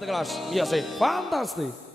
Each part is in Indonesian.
kelas. Iya sih, fantastis.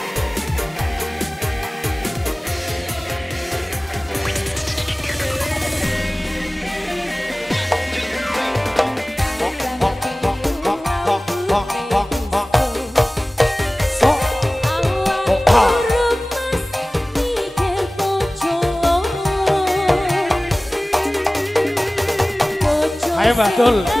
Pastor.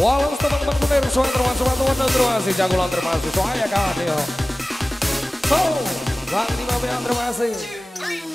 Walau teman-teman kunir soal termasuk teman terima kasih jagoan kasih soalnya kawan ya. So, Bang Lima Bilang terima kasih.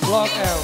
Blok L.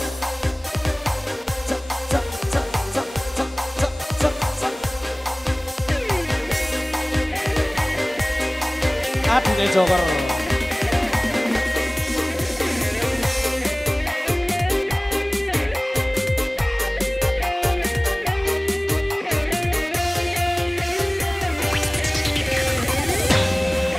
Adine Joker.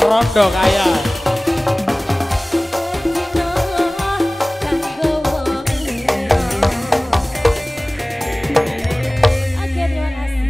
Rondo kaya.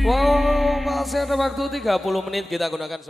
Wow, masih ada waktu 30 menit kita gunakan